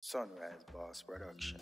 Sunrise Boss Production.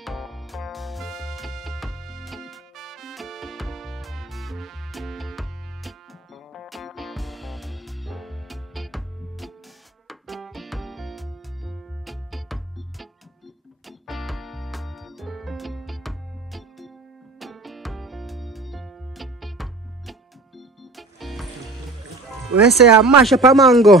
We say I mash up a mango.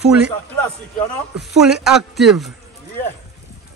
Fully Classic, you know? fully active. Yeah.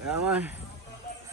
Yeah man.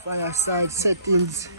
Fireside settings.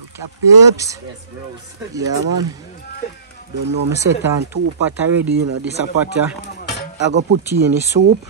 Look at peeps. Yes, bros. Yeah man. Don't know me set on two pot already, you know, this a pot yeah. I go put tea in the soup.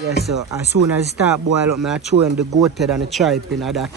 Yes sir. As soon as it start boil up, I throw in the goat head and the tripe in that.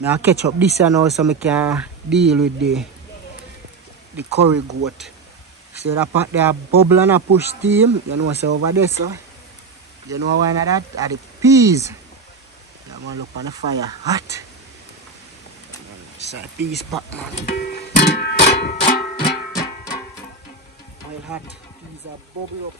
Now I catch up this and also so me can deal with the the curry goat. See that pot there bubble and a push steam. You know so over there so. You know why not that? Are the peas. Yeah man look on the fire. Hot. So peas pot man. Oil hot. Peas are bubble up.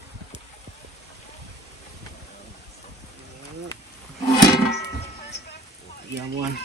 Yeah man.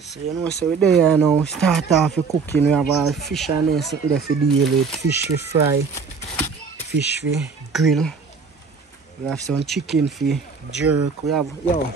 So you know, so we there now, start off the cooking, we have our fish and something there for deal with, fish we fry, fish we grill. We have some chicken for jerk, we have, yo,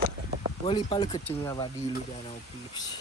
well heap of little thing we have a deal with now, peeps.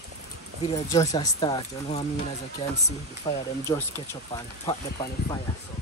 Video just a start, you know what I mean, as I can see, the fire them just catch up and pot them on the fire, so.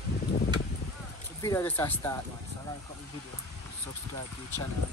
The video just a start, man, so like up the video, subscribe to the channel,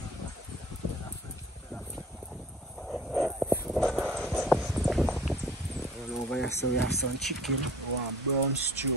tell a friend to tell a friend. And over here, so we have some chicken, want brown stew.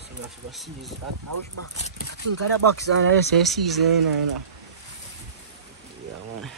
So we have to go season that. Wish back. I think the box and I say season, you know. Yeah, man.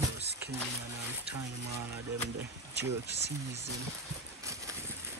Those skin and um, thyme, all of them, the jerk season.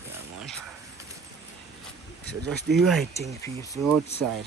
Yeah, man. So just the right thing, people, outside.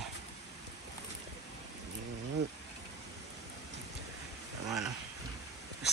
Mhm. Yeah, man.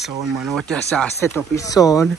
Sound man out there say set up his sound.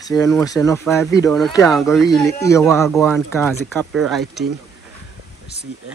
So you know say enough of video no can't go really hear what go on cause the copywriting. You see eh?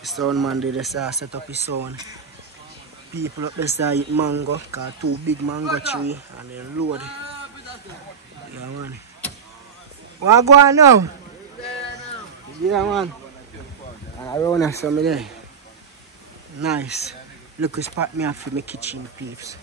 The sound man did say set up his sound. People up there say eat mango, cause two big mango tree and then load. Yeah man. What go on now? Yeah, man. And around us, some there. Nice. Look, spot me for my kitchen, peeps.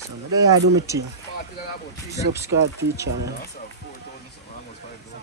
So, there I do my thing. Subscribe to the channel.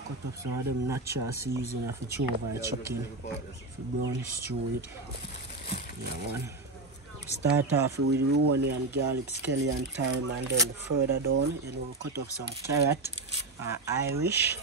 Cut up some of them natural seasoning for chew over the chicken. For brown stew it. Yeah, man. Start off with raw onion, garlic, scallion, thyme, and then further down, you know, cut up some carrot, uh, Irish.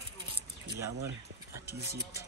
Yeah, man. That is it.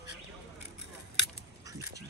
Pretty.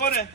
Yeah,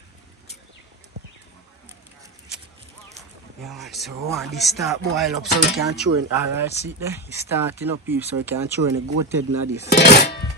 man, so want this start boil up so we can throw in. Alright, see there? It's starting up here so we can throw in a goat head in this.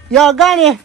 Yo, Gani!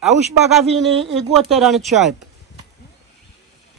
I wish back have in a goat head on the tripe.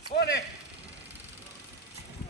Bonnie.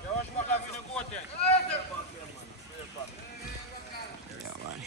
You want to back up in the goat then? Yeah, man.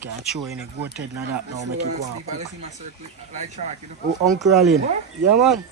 Can throw in a goat head in that now, make it go on cook. in my circle, like shark, you know. Oh, Uncle Alin. Yeah, man.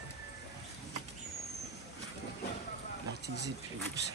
That is it, babes.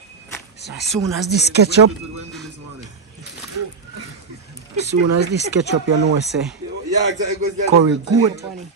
So as soon as this ketchup, as soon as this ketchup, you know, say, Yeah, exactly. Curry good.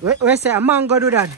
Where, where say a mango do that?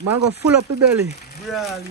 Mango full up the belly. Really?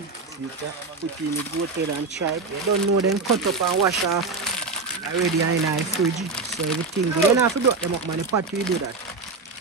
Put in the goat head and tripe. You don't know them cut up and wash off. Already in the fridge. So everything good. You don't have to do them up, man. The pot you do that.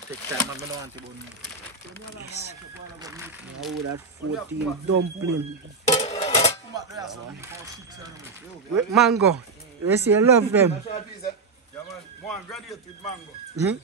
Take time, man. I don't want to bun. Yes. Oh, that 14 dumpling. With mango. You see, you love them. Yeah, man. One graduate with mango. Mhm. You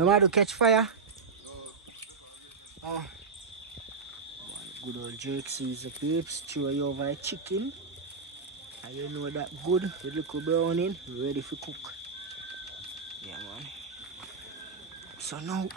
want to catch fire? Oh. oh good old Jake sees the peeps. Chew over a chicken. And you know that good with little browning. Ready for cook. Yeah, man. So now,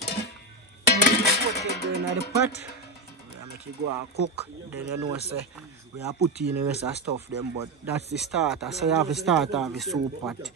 put it in the pot. We make it go and cook. Then you know say we are put in the rest of stuff them, but that's the starter. So you have to start off the soup pot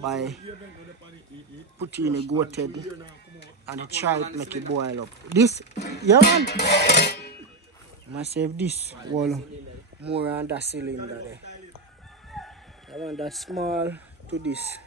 by putting in a goat head and a try it make it boil up. This, yeah man. Must save this wall more on that cylinder there. I want that small to this.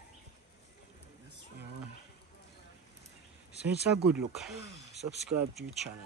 Yeah. So it's a good look. Subscribe to your channel.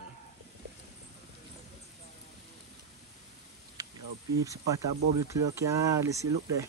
Yo peeps, pot clear, you can hardly see, look there.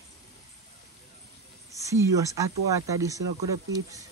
Serious hot water this, you know, could peeps?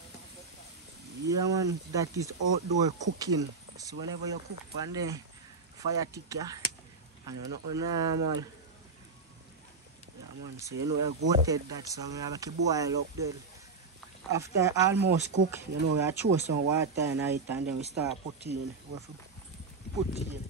Yeah man, that is outdoor cooking. So whenever you cook on the fire tick yeah, and you're not normal. Yeah man, so you know you goated that so we have make it boil up then. After almost cook, you know, we throw some water in it and then we start putting in.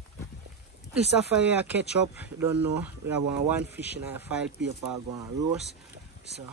This a fire ketchup, you don't know. We have one, one fish in a file paper going roast. So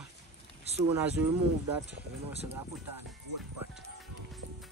soon as we remove that, you know, so we put on wood pot.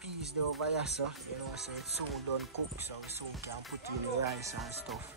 Peas there over here, so you know, so it's soon done cook, so we soon can put in the rice and stuff.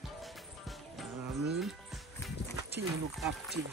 You know what I mean? The thing look active.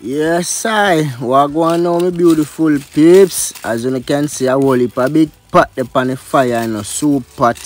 Yes, I. What going on, my beautiful peeps? As you can see, I hold up a big pot upon the fire in a soup pot.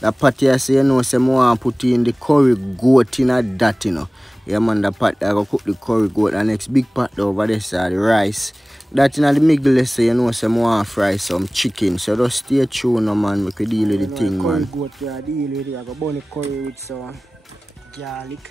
The pot here, so you know, say, I want to put in the curry goat in that, you know. Yeah, man, the pot I go cook the curry goat. The next big pot over there, the rice. That in the middle, so you know, want to fry some chicken. So just stay tuned, no, man. We could deal with the thing, curry man. goat we are deal with it. I go burn the curry with some garlic.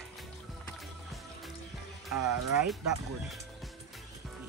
Alright, that good.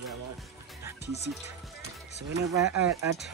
Yeah, well, that is it. So whenever I add that,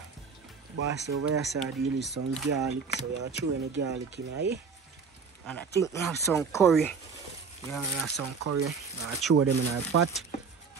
boss over here so I deal with some garlic. So we are throwing the garlic in here. Eh? And I think we have some curry. Yeah, some curry. I throw them in a pot.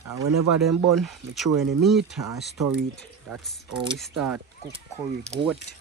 And whenever them burn, we throw the meat and store it. That's how we start cook curry goat.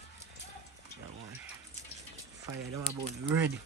Yeah, man. Fire them about ready.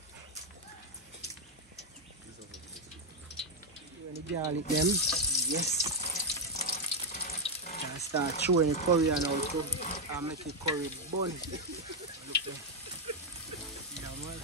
When the garlic them, yes. Can start throwing the curry and out too, and uh, make the curry burn. Look there. Yeah, man.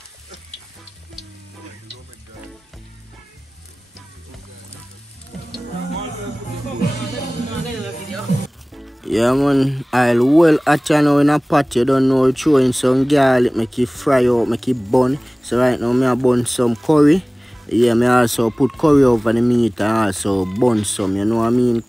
Yeah man, I'll well you now in a pot, you don't know, throw in some garlic, make it fry out, make it burn. So right now me I burn some curry. Yeah, me also put curry over the meat and also burn some, you know what I mean?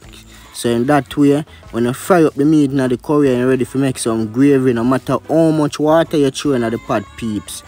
So in that way, when you fry up the meat and the curry and you're ready to make some gravy, no matter how much water you throw in the pot peeps,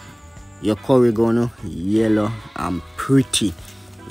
your curry gonna yellow and pretty.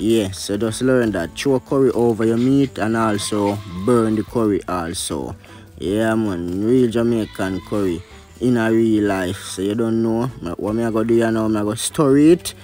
Yeah, so just learn that. Throw curry over your meat and also burn the curry also. Yeah man, real Jamaican curry in a real life. So you don't know what me I go do you now, me I go story it.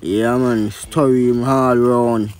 Yeah man, story him all round.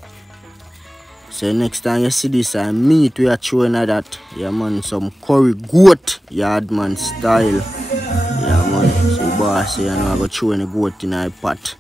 So next time you see this uh, meat we are throwing at that. Yeah man, some curry goat yard man style. Yeah man, so boss you know I go throw the goat in a pot.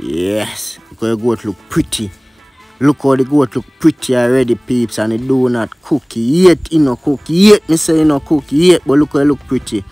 Yes, because the goat look pretty. Look how the goat look pretty already, peeps, and it do not cook yet. You know, cook yet. Me say you know cook yet, but look how it look pretty.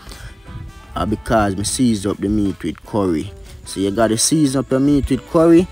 Uh, because me season up the meat with curry. So you gotta season up your meat with curry.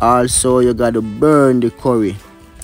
Also, you gotta burn the curry.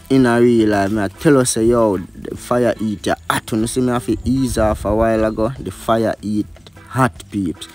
In a real life, me I tell us say yo, the fire eat ya hot. You see me have to ease off a while ago. The fire eat hot, peeps.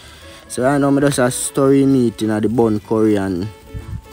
So I know I just a story meat in a the bun curry and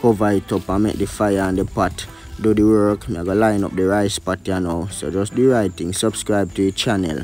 cover it up and make the fire and the pot do the work. I go line up the rice pot you know. So just do the right thing. Subscribe to the channel.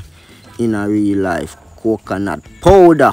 In a real life, coconut powder.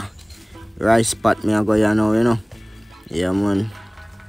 Rice pot me I go you know, you know. Yeah man.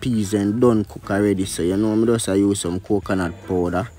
Peas and done cook already. So you know me just I use some coconut powder.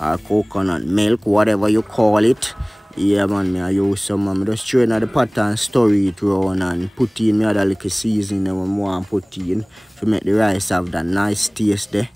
or coconut milk, whatever you call it. Yeah man, me I use some man. Me just strain at the and stir it round and put in me other little seasoning that I want put in to make the rice have that nice taste there.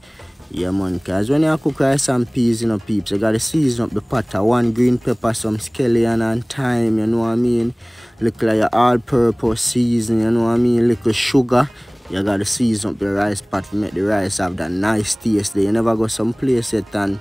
Yeah man, cause when you cook rice and peas, you know peeps, you gotta season up the pot. One green pepper, some scallion and thyme, you know what I mean? Look like your all-purpose season, you know what I mean? Little sugar. You gotta season up the rice pot to make the rice have that nice taste there. You never go some place yet and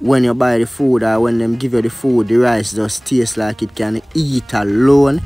when you buy the food or when them give you the food, the rice just tastes like it can eat alone.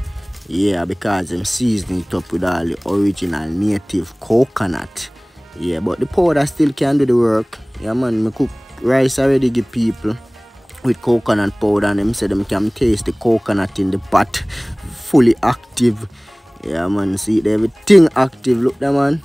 Yeah, because them season it up with all the original native coconut. Yeah, but the powder still can do the work. Yeah, man, me cook rice already give people with coconut powder and them say them can taste the coconut in the pot fully active. Yeah, man, see everything active. Look, that man.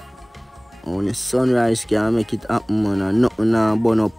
Only sunrise can make it happen, man, and nothing now burn up.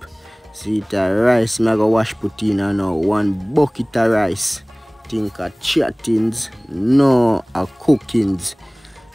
See the rice me go wash put in now. One bucket of rice. Think of chattings, no a cookings.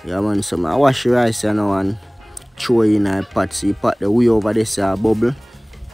Yeah man, so I wash rice rice now and throw in a pot. See pot the way over this uh, bubble.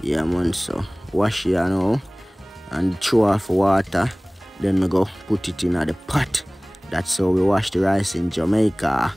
Yeah man, so wash it now and throw off water. Then we go put it in the pot. That's how we wash the rice in Jamaica.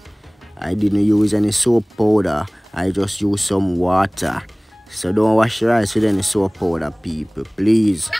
I didn't use any soap powder. I just used some water. So don't wash your rice with any soap powder, people, please.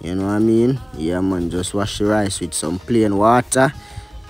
You know what I mean? Yeah, man, just wash your rice with some plain water.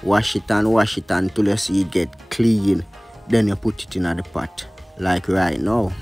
Wash it and wash it until you see it get clean. Then you put it in the pot. Like right now.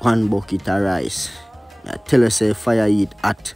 One bucket of rice. I tell you, say fire heat hot.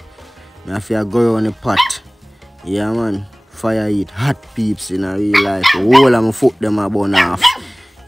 I have to go on the pot. Yeah, man. Fire heat hot peeps in a real life. All of my foot them are burn off.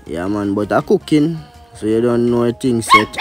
Yeah, man. But I cooking. So you don't know a thing set.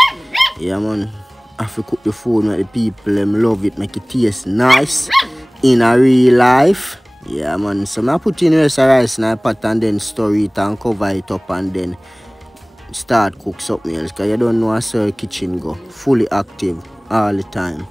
Yeah man. Have to cook the food make the people them love it, make it taste nice in a real life. Yeah man. So I put in rest of rice in a pot and then stir it and cover it up and then start cook something else. Cause you don't know how the kitchen go. Fully active all the time.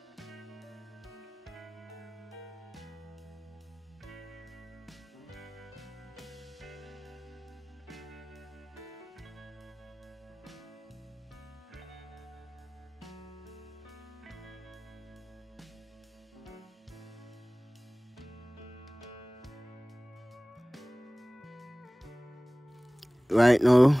Right now.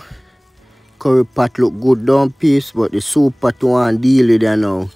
Curry pot look good down piece but the soup pot want deal with it now.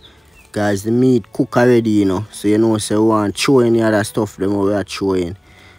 Guys the meat cook already you know. So you know so we want throw any other stuff them we are throwing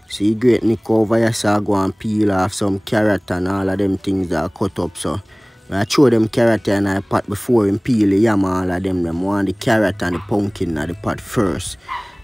see great nick over here so I go and peel off some carrot and all of them things that are cut up so. I throw them carrot in the pot before and peel the yam all of them them want the carrot and the pumpkin in the pot first.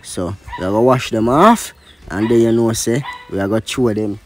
So we are gonna wash them off and then you know say we are gonna throw them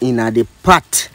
in the pot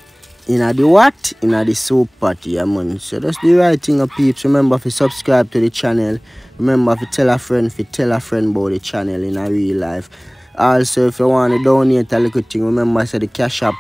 in a the what? In the soup pot, yeah man. So that's the right thing of peeps. Remember to subscribe to the channel. Remember to tell a friend to tell a friend about the channel in a real life. Also if you want to donate a little thing, remember say the cash app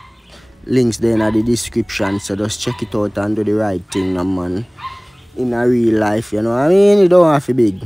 links there in the description. So just check it out and do the right thing no, man. In a real life, you know what I mean? You don't have to big.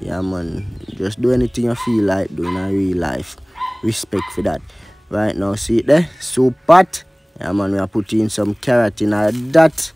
Yeah man. Just do anything you feel like doing in a real life. Respect for that. Right now, see it there? Soup pot. Yeah man, we are putting some carrot in our that.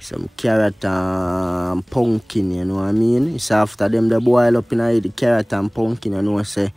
Some carrot and pumpkin, you know what I mean? It's after them they boil up in the carrot and pumpkin, you know say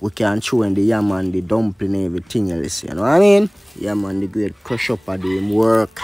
we can chew in the yam and the dumpling and everything else, you know what I mean? Yeah man, the great crush up of them work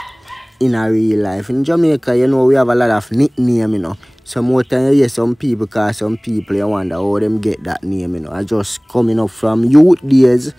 in a real life. In Jamaica, you know, we have a lot of nickname, you know. Some more time you hear some people cause some people you wonder how them get that name, you know. I just coming up from youth days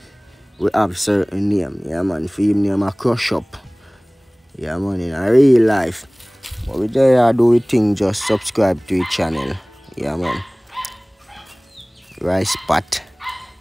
we have certain name. Yeah man, for him name a crush up. Yeah man, in a real life. But we just uh, do we thing, just subscribe to the channel. Yeah man. Rice pot.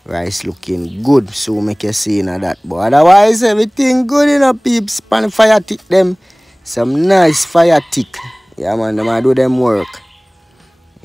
Rice looking good. So make you see in that. But otherwise everything good in a peeps. Pan fire tick them. Some nice fire tick. Yeah man, them I do them work.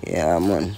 Yeah man.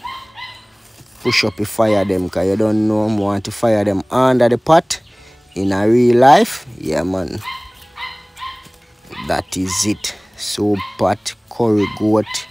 Push up the fire them cause you don't know I want to fire them under the pot in a real life. Yeah man. That is it. So pot, curry goat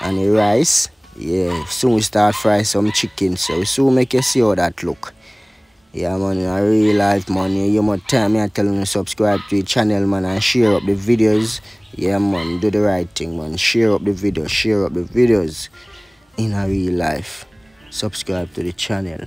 and the rice. Yeah, soon we start fry some chicken. So soon make you see how that look. Yeah man, in a real life man, you must time me I tell you to subscribe to the channel man and share up the videos. Yeah man, do the right thing man. Share up the video, share up the videos in a real life. Subscribe to the channel.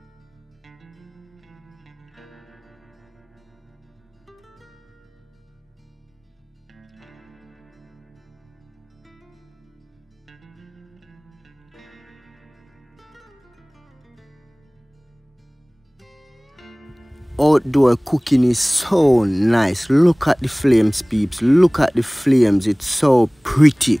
Outdoor cooking is so nice. Look at the flames peeps. Look at the flames. It's so pretty.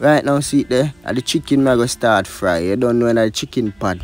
Right now see it there? At the chicken I go start fry. You don't know that the chicken pot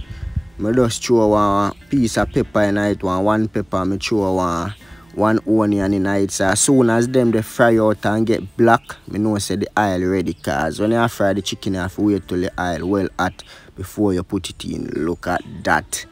I just throw one piece of pepper in it one one pepper I throw one one onion in it. So as soon as them they fry out and get black me know say the oil ready cause when you fry the chicken you have to wait till the oil well hot before you put it in. Look at that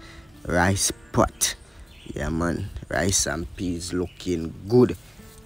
rice pot yeah man. Rice and peas looking good.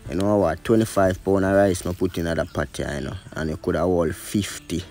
You know what? 25 pound of rice no put in other pot you know. And you could have all 50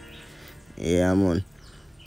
yeah man.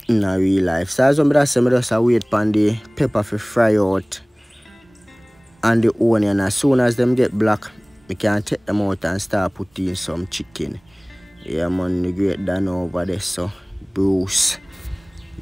In a real life. So as I'm me just wait pan the pepper for fry out and the onion. As soon as them get black we can take them out and start putting some chicken. Yeah man. The great done over there so Bruce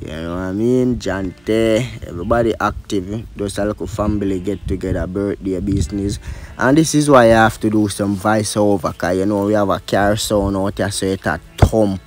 you know what I mean? Jante, everybody active. Just a little family get together, birthday business. And this is why I have to do some voiceover. Because you know we have a car sound out there, so it's a thump.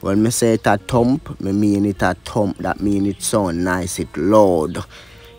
When me say it a thump, me mean it a thump. That mean it sound nice, it loud.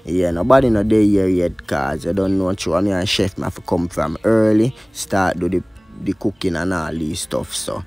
Yeah, nobody know day here yet cause I don't know what me and chef me have to come from early, start do the, the cooking and all these stuff. So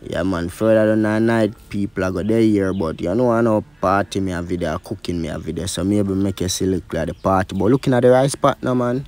yeah man, further than the night people are go there here but you know I know party me a video, cooking me a video so maybe make you see look like the party. But looking at the rice pot now man,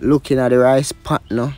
looking at the rice pot now,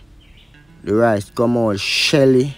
the rice come out shelly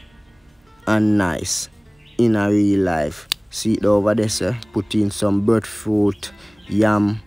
and nice in a real life. See it over there sir, put in some breadfruit, yam,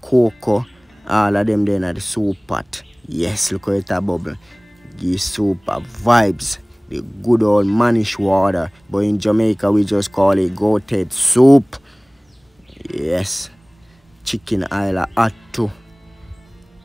cocoa, all of them there in the soup pot. Yes, look at that bubble. Give soup vibes the good old manish water. But in Jamaica we just call it goat head soup. Yes. Chicken aisle hot too.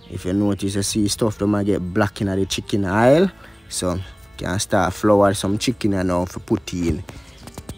If you notice you see stuff that might get black in the chicken aisle so can start flour some chicken and now for put in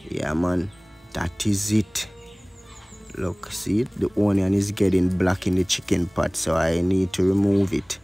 yeah man. That is it. Look see the onion is getting black in the chicken pot so I need to remove it.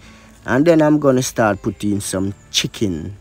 And then I'm gonna start putting some chicken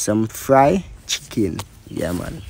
some fried chicken. Yeah man.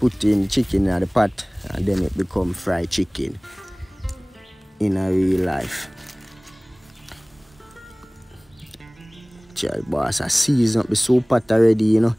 Put in chicken in the pot and then it become fried chicken in a real life. Child boss I season up the soup pot already you know.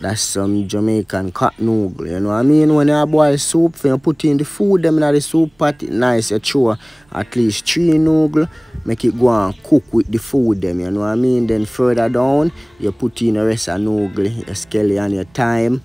That's some Jamaican cut noodle, you know what I mean? When you boil soup, when you put in the food them in the soup pot, nice, you throw at least three noodle, make it go and cook with the food them, you know what I mean? Then further down, you put in the rest of noodle, your skelly your thyme,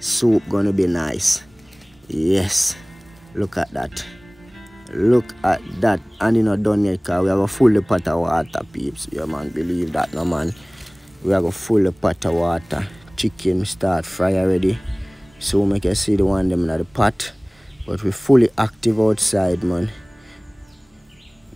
soup gonna be nice. Yes, look at that. Look at that. And you know done yet, cause we have a full pot of water, peeps. Yeah man, believe that no man. We have a full pot of water chicken start fry already so make you see the one them in the pot but we fully active outside man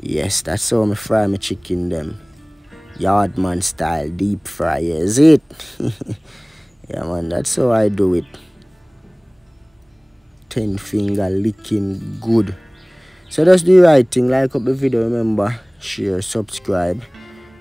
yes that's how I fry my chicken them yardman style deep fry is it yeah man that's how I do it 10 finger licking good so do the right thing like up the video remember share subscribe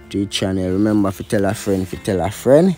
to the channel remember if you tell a friend if you tell a friend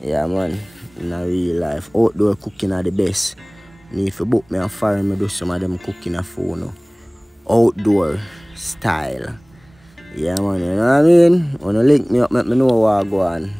yeah, man. In a real life. Outdoor cooking are the best. If you book me and fire me do some of them cooking a phone. Oh. Outdoor style. Yeah, man. You know what I mean? When you link me up, let me know what I go on.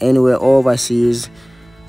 anywhere overseas,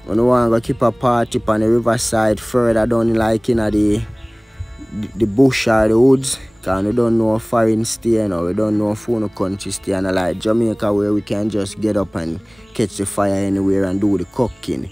when you want to keep a party on the riverside further down like in the, the, the bush or the woods, because we don't know foreign stay or we don't know phone country stay and like Jamaica where we can just get up and catch the fire anywhere and do the cooking.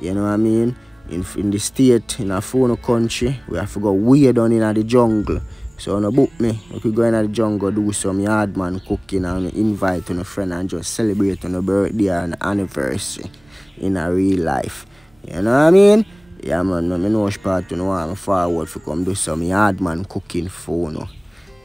You know what I mean? In, in the state, in a phone country, we have to go way down in the jungle. So on a book me, we could go in the jungle, do some yard man cooking and invite on a friend and just celebrate on a birthday and anniversary in a real life. You know what I mean? Yeah man, I know which part you know I'm forward to come do some yard man cooking for you know,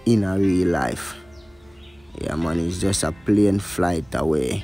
in a real life. Yeah man, it's just a plane flight away.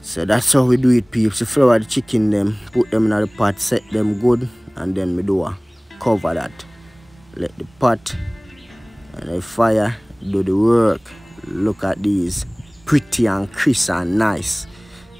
So that's how we do it peeps. You flour the chicken them, put them in the pot, set them good, and then we do a cover that. Let the pot and the fire do the work. Look at these. Pretty and crisp and nice.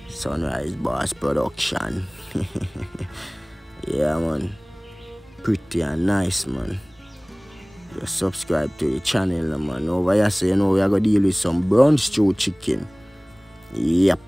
Sunrise Boss Production. yeah man. Pretty and nice man. Just subscribe to the channel man. Over here so you know we are gonna deal with some brown stew chicken. Yep.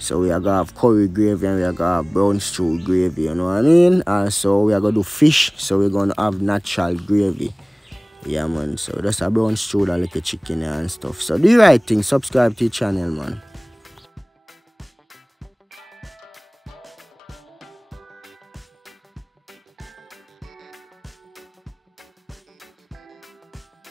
So we are gonna have curry gravy and we are gonna have brown stew gravy, you know what I mean? And so we are gonna do fish, so we're gonna have natural gravy. Yeah man, so that's a brown stew that like a chicken and stuff. So do the right thing, subscribe to the channel man.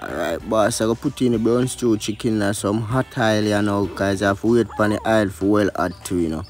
Alright, boss, I go put in the brown stew chicken and some hot oil you know, cause I have to wait for the oil for well hot too, you know.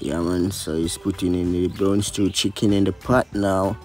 Yeah man, so he's putting in the brown stew chicken in the pot now.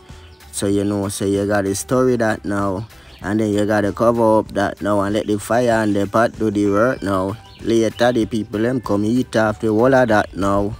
So you know, so you gotta stir that now. And then you gotta cover up that now and let the fire and the pot do the work now. Later the people them come eat after all of that now.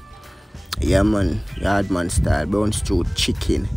Yeah man, yardman style brown stew chicken.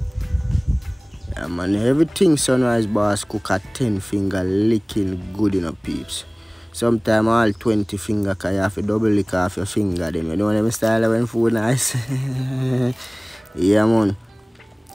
Yeah, man, everything Sunrise Boss cook at 10 finger licking good in a peeps. Sometimes all 20 finger cause you have to double lick off your finger them. You know them style when food nice. yeah man.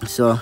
So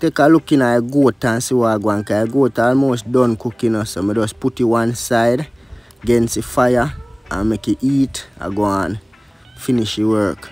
take a look in a goat and see what I on cause goat almost done cooking us. So I just put it one side against the fire and make it eat. I go on finish the work.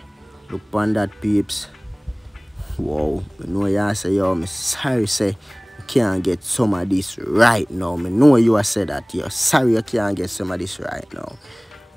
Look on that peeps. Wow, I know you say yo, me sorry say you can't get some of this right now. Me know you are say that you're sorry you can't get some of this right now.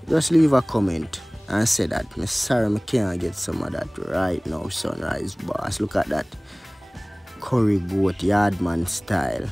Just leave a comment and say that me sorry me can't get some of that right now, sunrise boss. Look at that. Curry goat yardman style.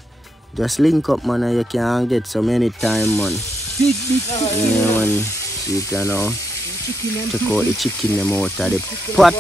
Just link up man and you can get some anytime man. Big, big chicken. Yeah man. So you can now Chicken and check out the chicken them out of the pot.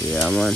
Yeah man.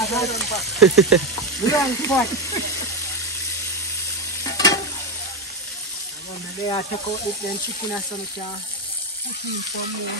Wrong pot. I they are take out the them chicken or some can put in some more.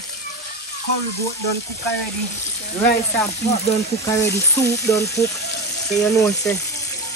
Curry goat done cook already. Rice and peas done cook already. Soup done cook. So you know say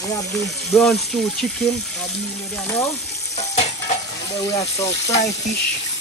we have the brown stew chicken. That being there now. And then we have some fried fish.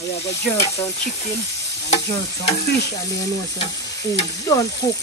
And we have a jerk some chicken and jerk some fish and then you know some food done cook.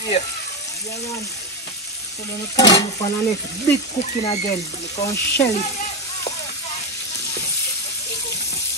Yeah. Yeah, man. So then we come up on the next big cooking again. We can shell it.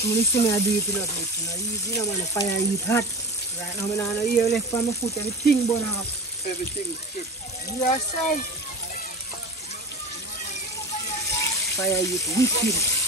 So you see me I do it, you know, easy, you know, man. The fire heat hot. Right now, I'm not here left from my foot. Everything burn off. Everything good. Yeah, say. Fire heat wicked.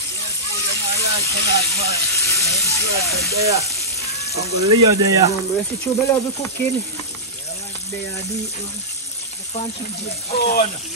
Uncle Leo there. The.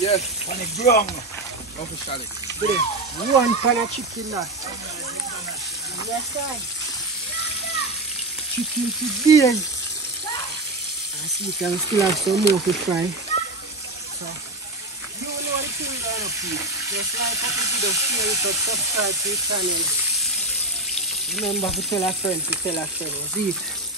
Yes. On the ground. Officially. One pan of chicken. Chicken today. And see you can still have some more to fry. So, the thing going up here. Just like up the video, share it up, subscribe to the channel. Remember to tell a friend to tell a friend. You see it?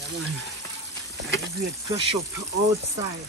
Yeah, man. And the great crush up outside.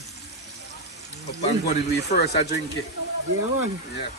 Up and go the way first, I drink it. Yeah, man. Yeah.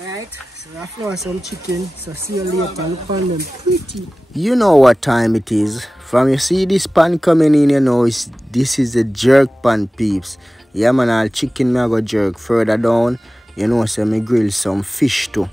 Alright, so I found some chicken. So see you later. Look on them pretty. You know what time it is. From you see this pan coming in, you know it's, this is the jerk pan peeps. Yeah man, all chicken me I go jerk further down. You know, say me grill some fish too.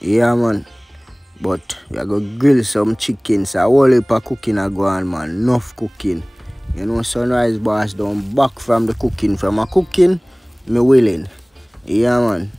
Yeah man. But we are gonna grill some chicken. So a whole heap of cooking I go on man. Enough cooking. You know, sunrise boss down back from the cooking. From a cooking, me willing. Yeah man.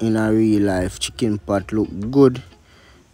In a real life, chicken pot look good.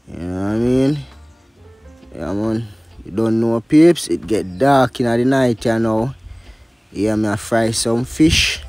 You know what I mean? Yeah man. You don't know peeps, it get dark in the night you know. Yeah, me I fry some fish.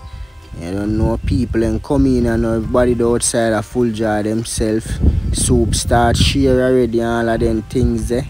You don't know people and come in and everybody the outside a full jar themselves. Soup start share already and all of them things there.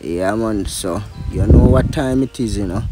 Yeah man, so you know what time it is, you know.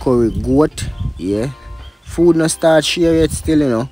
Curry goat, yeah. Food no start share yet still, you know.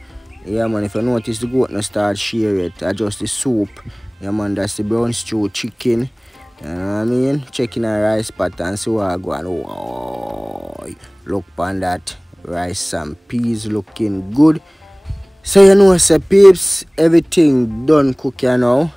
Yeah man, if you notice the goat no start share yet, adjust the soup. Yeah man, that's the brown stew chicken. You know what I mean? Checking a rice and see what I go and wow, look on that rice and peas looking good. So you know say peeps, everything done cook here now.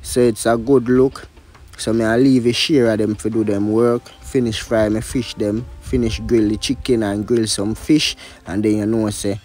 So it's a good look. So me I leave a share of them for do them work. Finish fry my fish them. Finish grill the chicken and grill some fish. And then you know say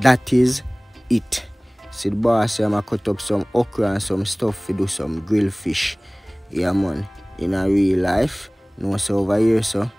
that is it. See the boss say I'ma cut up some okra and some stuff to do some grill fish. Yeah man. In a real life. No so over here so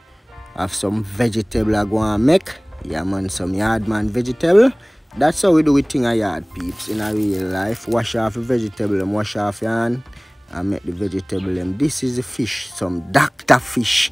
have some vegetable I go and make. Yeah man, some yard man vegetable. That's how we do it in a yard peeps in a real life. Wash off the vegetable and wash off your hand and make the vegetable and this is the fish, some doctor fish.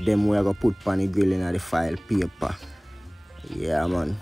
Them we are gonna put on the grill in the file paper. Yeah man.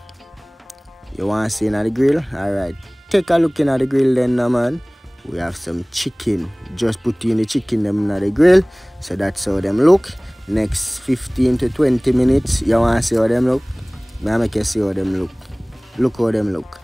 You wanna see in the grill? Alright. Take a look in the grill then man. We have some chicken. Just put in the chicken them in the grill. So that's how them look. Next 15 to 20 minutes. You wanna see how them look? May make you see how them look. Look how them look.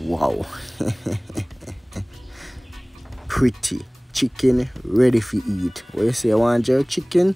Wow. Pretty. Chicken ready for eat. What you say you want jerk chicken?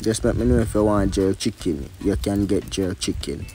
Just let me know if you want jerk chicken. You can get jerk chicken.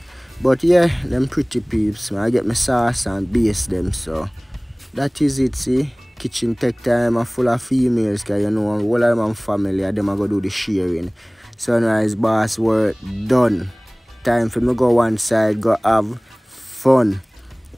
But yeah, them pretty peeps. I get my sauce and base them so that is it see. Kitchen tech time are full of females cause you know all of them family and them I go do the sharing. Sunrise boss work done. Time for me go one side, go have fun.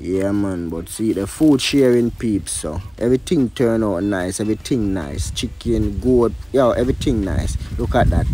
Yeah man, but see the food sharing peeps so everything turn out nice, everything nice. Chicken, goat, yo, everything nice. Look at that.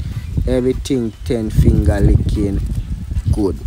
Everything ten finger licking good.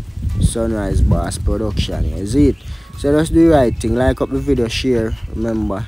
Sunrise Boss production, is it? So just do the right thing, like up the video, share, remember,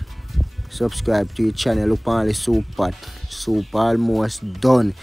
subscribe to your channel, look on the soup pot. Soup almost done.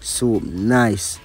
Soup nice.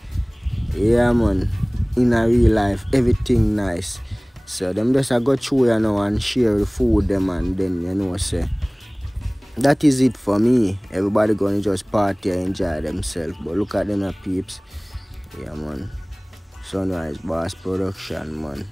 Yeah man. In a real life, everything nice. So them just I go through you know and share the food them and then you know say that is it for me. Everybody gonna just party and enjoy themselves. But look at them uh, peeps. Yeah man. Sunrise Boss production man.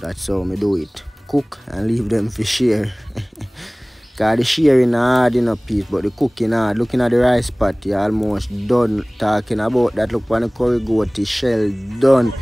That's how me do it. Cook and leave them for share. Cause the sharing hard in a piece, but the cooking hard. Looking at the rice pot, you almost done talking about that. Look on the curry goat, the shell done.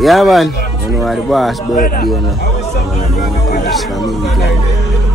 Yeah man, you know the boss birthday, you know. Uncles from England.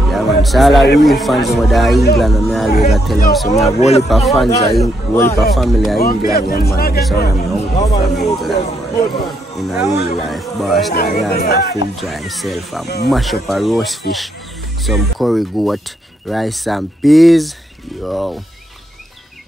Yeah man, so all the real fans over there in England, and me always I tell them, so me have whole heap of fans, of whole heap of family in England, yeah man. This one of my uncle from England, man. In a real life, boss, that yeah, yeah, full joy himself, and mash up a roast fish, some curry goat, rice and peas, yo.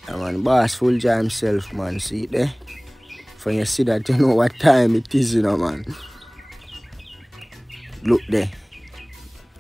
Yeah man, boss, full joy himself, man, see it there? When you see that, you know what time it is, you know, man. Look there.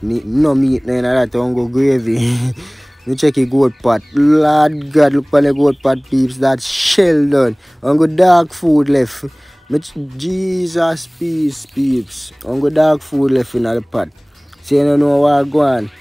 No meat, no, that Don't go gravy. you check a goat pot. Lord God, look on the goat pot, peeps. That shell done. Ungo dark food left. Jesus, peace, peeps. Ungo dark food left in the pot. See, you don't know what go on.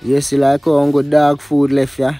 You see, like, how ungo dark food left, yeah?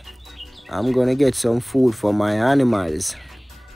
I'm gonna get some food for my animals.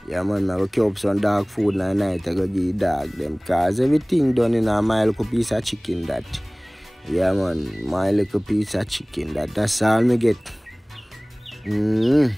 Yeah man, I go keep some dog food in the night, I go give dog them cause everything done in a my little piece of chicken that. Yeah man, my little piece of chicken that. That's all me get. Mm.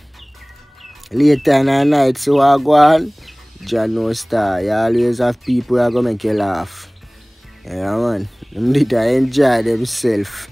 Later in the night, so I go on. John no star. You always have people that go make you laugh. Yeah man. Them did I enjoy themselves.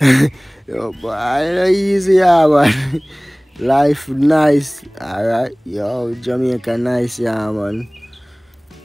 Yo, but easy yeah man. Life nice. Alright. Yo, Jamaica nice yeah man.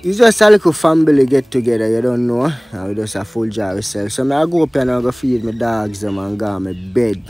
It's just a little family get together, you don't know. And we just a full jar ourselves. So I go up here and I go feed my dogs them and go on my bed.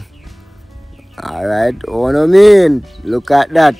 Alright, oh no mean? Look at that.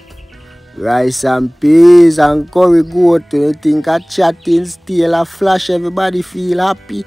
Rice and peas and curry goat. You think a chatting still a flash, everybody feel happy.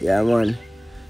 Yeah man.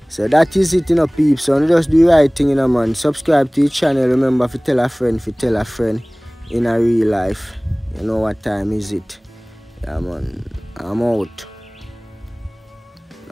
So that is it you know peeps. So just do right thing you know man. Subscribe to the channel. Remember if you tell a friend, if you tell a friend in a real life. You know what time is it. Yeah man. I'm out.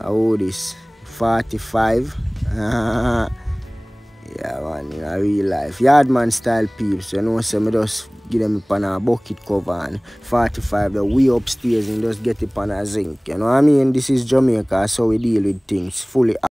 How this? 45. yeah man, in a real life. Yardman style peeps. You know, so me just give them upon a bucket cover and 45 the way upstairs and just get it on a zinc. You know what I mean? This is Jamaica, so we deal with things fully